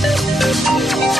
Música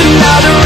another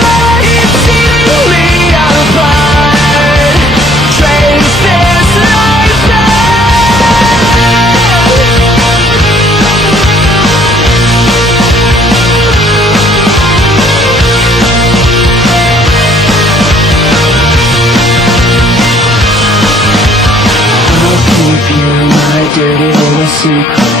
You're my dirty little secret.